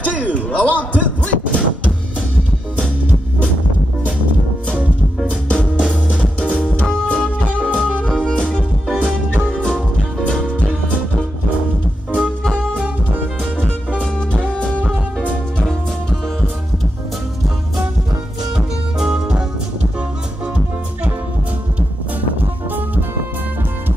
I two, a one, two.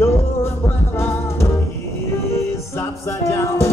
You're umbrella is upside down.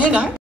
you know.